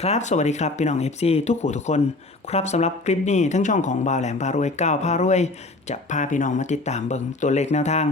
ครับสวัสดีครับพี่น้อง FC ทุกผู้ทุกคน ครับสำหรับคลิปนี้ทั้งช่องของบาวแหลมพารวยก้าวพารวย จะพาพี่น้องมาติดตามเบิงตัวเลขแนวทาง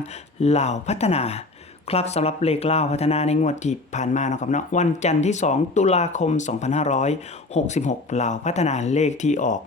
เหล่าพัฒนา ครับสำหรับเลขเล่าพัฒนาในงวดที่ผ่านมาเนาะครับเนาะวันจันทร์ที่ 2 ตุลาคม 2566เหล่าพัฒนาเลขที่ออก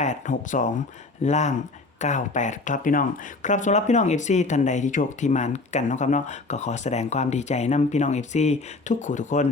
729862 ล่าง 98 ครับพี่น้อง ครับสำหรับพี่น้อง FC ท่านใดที่โชคที่มานกันนะครับเนาะก็ขอแสดงความดีใจนํพี่น้อง FC ทุกขู่ทุกคน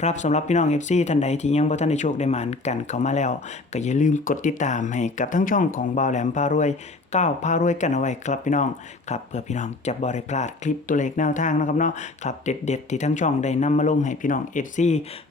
ครับสำหรับพี่น้อง FC ท่านใดที่ยังบ่ทันได้โชคได้มานกันเข้ามาแล้ว ก็อย่าลืมกดติดตามให้กับทั้งช่องของบ่าวแหลมพารวยก้าวพารวยกันเอาไว้ครับพี่น้องครับเพื่อพี่น้องจะบ่ได้พลาดคลิปตัวเลขแนวทางนะครับเนาะครับเด็ดๆที่ทั้งช่องได้นำมาลงให้พี่น้อง FC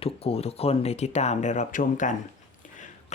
ทุกขู่ทุกคนได้ติดตามได้รับชมกัน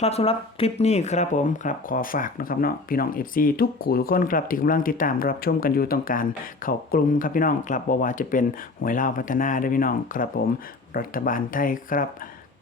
ครับสำหรับคลิปนี้ครับผมครับขอฝากนะครับเนาะพี่น้อง FC ทุกขู่ทุกคนครับที่กำลังติดตามรับชมกันอยู่ต้องการเข้ากลุ่มครับพี่น้องครับบว่าจะเป็นหวยเล่าพัฒนาด้วยพี่น้องครับผมรัฐบาลไทยครับ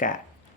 กะ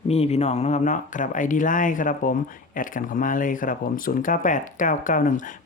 มีพี่น้องนะครับเนาะครับ ID Line ครับผม แอดกันเข้ามาเลยครับผม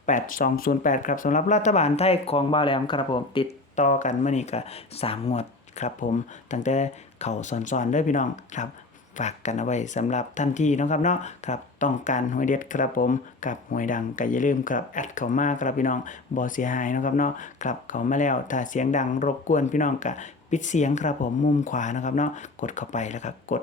0989918208 ครับสำหรับรัฐบาลไทยของบ้าแหลมครับผมติดต่อกันเมื่อนี้ก็สามงวดครับผมตั้งแต่เข่าสอนๆด้อพี่น้องครับ ฝากกันเอาไว้สำหรับท่านที่นะครับเนาะครับต้องการหวยเด็ดครับผมกับหวยดังก็อย่าลืมครับแอดเข้ามาครับพี่น้องบ่เสียหายนะครับเนาะครับเข้ามาแล้วถ้าเสียงดังรบกวนพี่น้องก็ปิดเสียงครับผมมุมขวานะครับเนาะกดเข้าไปแล้วครับกด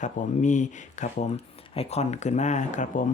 ครับผมมีครับผมไอคอนขึ้นมาครับผม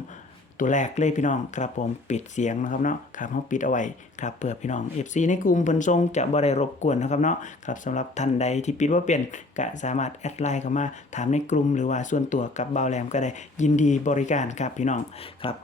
ตัวแรกเลยพี่น้องครับผมปิดเสียงนะครับเนาะครับเฮาปิดเอาไว้ครับเพื่อพี่น้อง FC ในกลุ่มเพิ่นทรงจะบ่ได้รบกวนนะครับเนาะครับสำหรับท่านใดที่ปิดว่าเปลี่ยนก็สามารถแอดไลน์เข้ามาถามในกลุ่มหรือว่าส่วนตัวกับเบาแหลมก็ได้ยินดีบริการครับพี่น้องครับ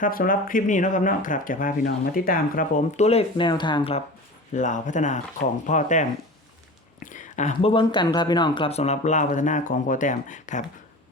ครับสำหรับคลิปนี้นะครับเนาะครับจะพาพี่น้องมาติดตามครับผมตัวเลขแนวทางครับเหล่าพัฒนาของพ่อแต้มอะบ่เบิ่งกันครับพี่น้องครับสำหรับเหล่าพัฒนาของพ่อแต้มครับ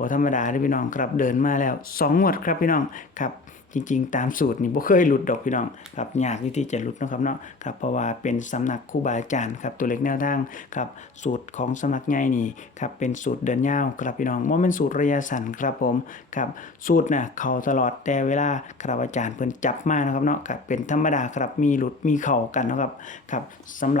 บ่ธรรมดาเด้อพี่น้องครับเดินมาแล้วสองงวดครับพี่น้องครับจริงๆ ตามสูตรนี่บ่เคยหลุดดอกพี่น้องครับยากที่จะหลุดนะครับเนาะครับเพราะว่าเป็นสำนักครูบาอาจารย์ครับตัวเลขแนวทางครับสูตรของสำนักใหญ่นี่ครับเป็นสูตรเดินยาวครับพี่น้องบ่แม่นสูตรระยะสั้นครับผมครับสูตรน่ะเข้าตลอดแต่เวลาครับอาจารย์เพิ่นจับมานะครับเนาะครับเป็นธรรมดาครับมีหลุดมีเข้ากันนะครับครับสำห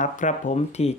รับครับผมที่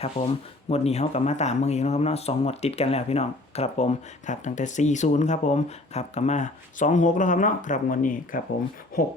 ครับผมงวดนี้เขากลับมาตามเมืองอีกนะครับเนาะสองงวดติดกันแล้วพี่น้อง ครับผมครับตั้งแต่ 40 ครับผมครับกลับมา 26นะครับเนาะครับงวดนี้ครับผม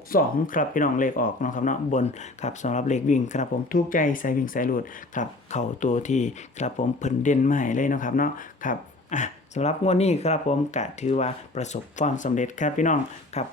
62 ครับพี่น้องเลขออกนะครับเนาะบนครับสำหรับเลขวิ่งครับผมทุกใจใส่วิ่งใส่หลุดครับเข้าตัวที่ครับผมเพิ่นเด่นใหม่เลยนะครับเนาะครับอะสำหรับงวดนี้ครับผมกะถือว่าประสบความสำเร็จครับพี่น้องครับ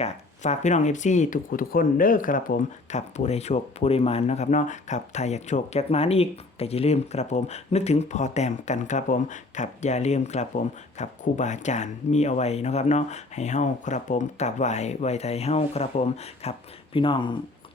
กะ ฝากพี่น้อง FC ทุกคู่ทุกคนเด้อครับผมครับผู้ใดโชคผู้ใดมานนะครับเนาะครับถ้าอยากโชคอยากมานอีกก็อย่าลืมครับผม นึกถึงพอแต้มกันครับผมครับอย่าลืมครับผมครับครูบาอาจารย์มีเอาไว้นะครับเนาะให้เฮาครับผมกราบไหวไหวไทยเฮาครับผมครับพี่น้อง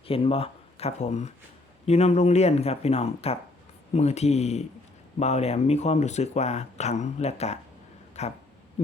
เห็นบ่ครับผม อยู่นำโรงเรียนครับพี่น้องครับมือที่เบาแหลมมีความรู้สึกว่าขลังและกะครับ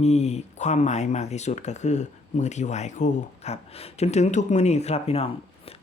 มีความหมายมากที่สุดก็คือ มือที่ไหวคู่ครับจนถึงทุกมือนี้ครับพี่น้อง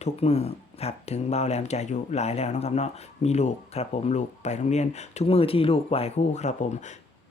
ทุกมือครับถึงเบาแหลมจอายุหลายแล้วนะครับเนาะมีลูกครับผมลูกไปโรงเรียน ทุกมือที่ลูกไหวคู่ครับผม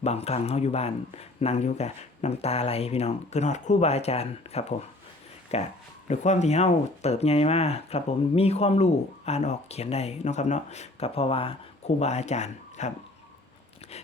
บางครั้งเฮาอยู่บ้านนั่งอยู่กับน้ำตาไหลพี่น้องคือฮอดครูบาอาจารย์ครับผมกะด้วยความที่เฮาเติบใหญ่มากครับผมมีความรู้อ่านออกเขียนได้นะครับเนาะก็เพราะว่าครูบาอาจารย์ครับ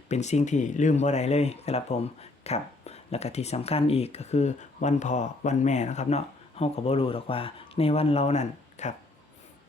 เป็นสิ่งที่ลืมบ่ได้เลยครับผมครับ แล้วก็ที่สำคัญอีกก็คือวันพ่อวันแม่นะครับเนาะเฮาก็บ่รู้หรอกว่าในวันเรานั้นครับ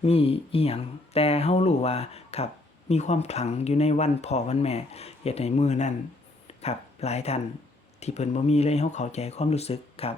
มีอีหยังแต่เฮารู้ว่าครับมีความขลังอยู่ในวันพ่อวันแม่เฮ็ดให้มือนั้นครับหลายท่านที่เพิ่นบ่มีเลยเฮาเข้าใจความรู้สึกครับ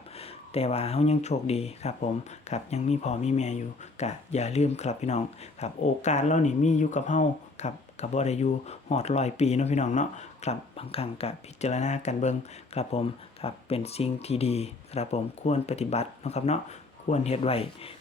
แต่ว่าเฮายังโชคดีครับผมครับยังมีพ่อมีแม่อยู่ก็อย่าลืมครับพี่น้องครับ โอกาสเรานี่มีอยู่กับเฮาครับ ก็บ่ได้อยู่ฮอด100ปีเนาะพี่น้องเนาะครับบางครั้งก็พิจารณากันเบิ่งครับผมครับเป็นสิ่งที่ดีครับผมควรปฏิบัติเนาะครับเนาะควรเฮ็ดไว้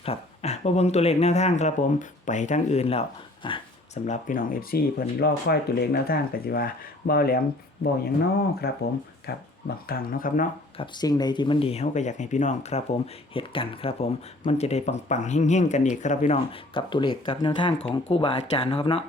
ครับอะมาเบิ่งตัวเลขแนวทางครับผมไปทางอื่นแล้วอะสำหรับพี่น้อง FC เพิ่นรอค่อยตัวเลขแนวทางก็สิว่าบ่แหลมบ่หยังน้อครับผมครับบางครั้งเนาะครับเนาะครับสิ่งใดที่มันดีเฮาก็อยากให้พี่น้องครับผมเฮ็ดกันครับผม มันจะได้ปังๆเฮงๆกันอีกครับพี่น้องกับตัวเลขกับแนวทางของครูบาอาจารย์นะครับเนาะ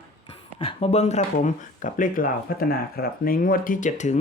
มาเบิ่งครับผมกับเลขล่าพัฒนาครับ ในงวดที่จะถึง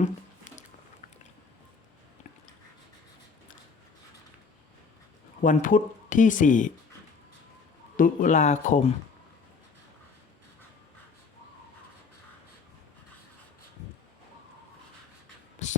วันพุธที่ 4 ตุลาคม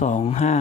สองห้า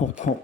หกหก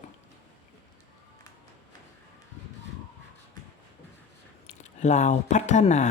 ลาวพัฒนา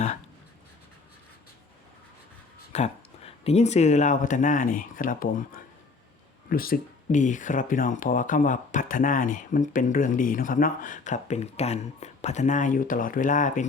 ครับ ได้ยินซื้อลาวพัฒนานี่ครับผมรู้สึกดีครับพี่น้องเพราะว่าคำว่าพัฒนานี่มันเป็นเรื่องดีนะครับเนาะครับเป็นการพัฒนาอยู่ตลอดเวลาเป็น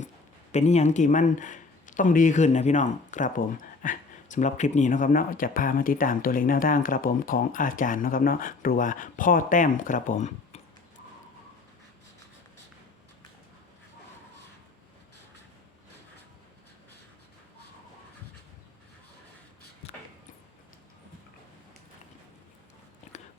เป็นอย่างที่มันต้องดีขึ้นนะพี่น้องครับผมสำหรับคลิปนี้นะครับเนาะจะพามาติดตามตัวเลขแนวทางครับผมของอาจารย์นะครับเนาะหรือว่าพ่อแต้มครับผม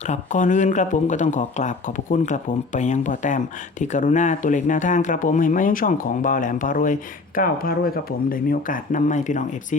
ครับก่อนอื่นครับผมก็ต้องขอกราบขอบพระคุณครับผมไปยังพ่อแต้มที่กรุณาตัวเลขแนวทางครับผมให้มายังช่องของเบาแหลมพารวยก้าวพารวยครับผมได้มีโอกาสนำมาให้พี่น้อง FC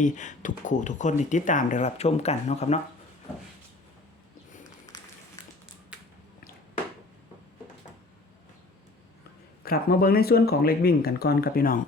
ทุกคู่ทุกคนได้ติดตามได้รับชมกันเนาะครับเนาะครับมาเบิ่งในส่วนของเลขวิ่งกันก่อนครับพี่น้อง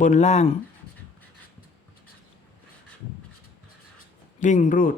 บนล่าง วิ่งรูด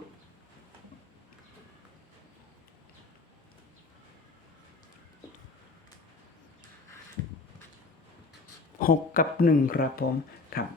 หกกับหนึ่งครับผมครับ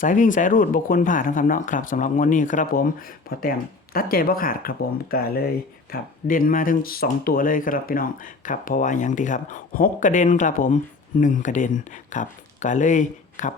สายวิ่งสายรูดบุคคลผ่านนะครับเนาะครับสำหรับงวดนี้ครับผม พอแต้มตัดใจบ่ขาดครับผมก็เลยครับ เด่นมาถึง 2 ตัวเลยครับพี่น้องครับเพราะว่าอย่างที่ครับหกกระเด็นครับผม 1 กระเด็นครับก็เลยครับ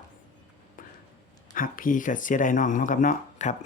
หักพี่กับเสียดายน้องเนาะครับเนาะครับ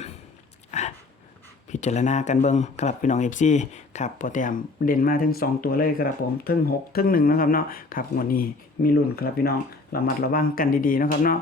พิจารณากันเบิงครับพี่น้องเอฟซีครับพอแต้มเด่นมาถึง 2 ตัวเลยครับผมถึง6ถึง1นะครับเนาะครับงวดนี้มีรุ่นครับพี่น้องระมัดระวังกันดีๆนะครับเนาะ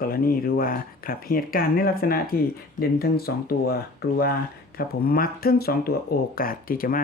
กรณีหรือว่าครับเหตุการณ์ในลักษณะที่เด่นทั้ง 2 ตัวหรือว่าครับผมมักทั้ง 2 ตัวโอกาสที่จะมา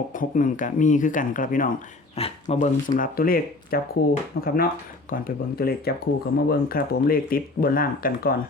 1661ก็มีคือกันครับพี่น้อง มาเบิ่งสำหรับตัวเลขจับคู่นะครับเนาะก่อนไปเบิ่งตัวเลขจับคู่ก็มาเบิ่งครับผมเลขติดบนล่างกันก่อน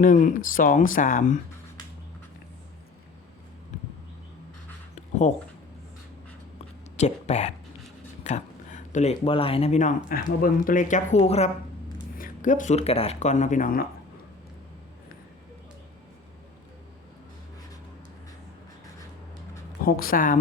หนึ่งสองสามหกเจ็ดแปดครับ ตัวเลขบอลายนะพี่น้องอะมาเบิ่งตัวเลขจับคู่ครับ เกือบสุดกระดาษก่อนนะพี่น้องเนาะ หกสาม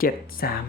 เจ็ดสาม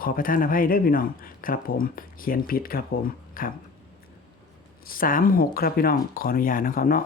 ขอประทานอภัยด้อพี่น้องครับผมเขียนผิดครับผมครับสามหกครับพี่น้องขออนุญาตนะครับเนาะ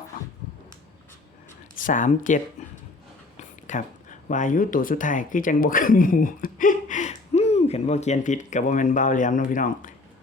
สามเจ็ดครับวายุตัวสุดท้ายคือจังบกคือหมูเห็นว่าเขียนผิดกับว่าแมันเบาเหลี่ยมนะพี่น้อง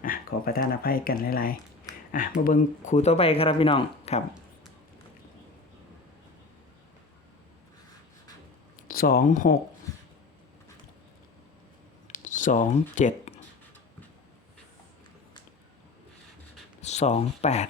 อะขอประทานอภัยกันหลายๆอะมาเบิ่งครูต่อไปครับพี่น้องครับสองหกสองเจ็ดสองแปด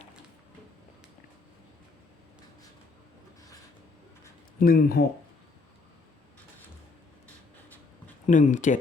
หนึ่งหกหนึ่งเจ็ด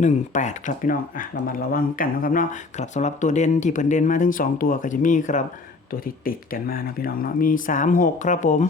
หนึ่งแปดครับพี่น้องอะเรามาระวังกันนะครับเนาะครับสำหรับตัวเด่นที่เพิ่นเด่นมาถึงสองตัวก็จะมีครับตัวที่ติดกันมานะพี่น้องเนาะมีสามหกครับผม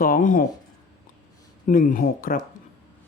สองหกหนึ่งหกครับ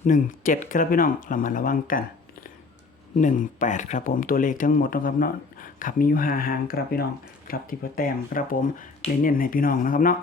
หนึ่งเจ็ดครับพี่น้องเรามาระวังกันหนึ่งแปดครับผมตัวเลขทั้งหมดนะครับเนาะครับมีอยู่ห้าหางครับพี่น้องครับที่พอแต้มครับผมเลยเน้นให้พี่น้องนะครับเนาะ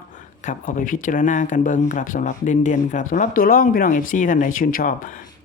ครับเอาไปพิจารณากันเบิ่งครับสำหรับเด่นเด่นๆครับสำหรับตัวร่องพี่น้อง FC ท่านใดชื่นชอบ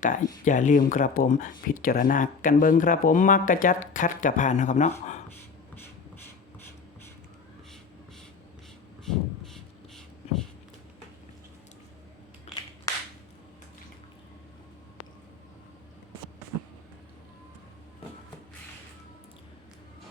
ก็อย่าลืมครับผมพิจารณากันเบิ่งครับผมมักกระจัดคัดกระพานนะครับเนาะ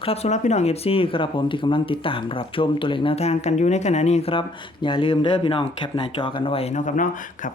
ครับสำหรับพี่น้อง FC ครับผมที่กำลังติดตามรับชมตัวเลขแนวทางกันอยู่ในขณะนี้ครับ อย่าลืมเด้อพี่น้องแคปหน้าจอกันไว้นะครับเนาะครับ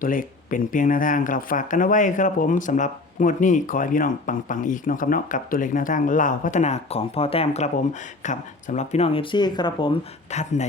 ตัวเลข เป็นเพียงแนวทางครับฝากกันเอาไว้ครับผมสำหรับงวดนี้ขอให้พี่น้องปังๆอีกนะครับเนาะกับตัวเลขแนวทางเหล่าพัฒนาของพ่อแต้มครับผมครับสำหรับพี่น้องเอฟซีครับผมท่านไหน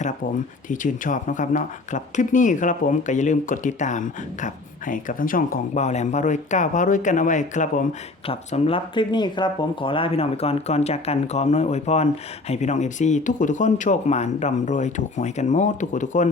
ครับผมที่ชื่นชอบนะครับเนาะครับคลิปนี้ครับผมก็อย่าลืมกดติดตามครับ ให้กับทั้งช่องของบ่าวแหลมพารวยก้าวพารวยกันเอาไว้ครับผมครับสำหรับคลิปนี้ครับผมขอลาพี่น้องไปก่อนก่อนจากกันขออำนวยอวยพรให้พี่น้อง FC ทุกคนทุกคนโชคหมานร่ำรวยถูกหวยกันหมดทุกคนทุกคน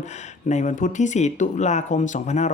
ในวันพุธที่ 4 ตุลาคม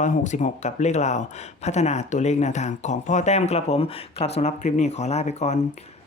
2566 กับเลขลาว พัฒนาตัวเลขแนวทางของพ่อแต้มครับผม ครับสำหรับคลิปนี้ขอลาไปก่อน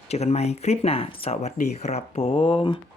เจอกันใหม่คลิปหน้าสวัสดีครับผม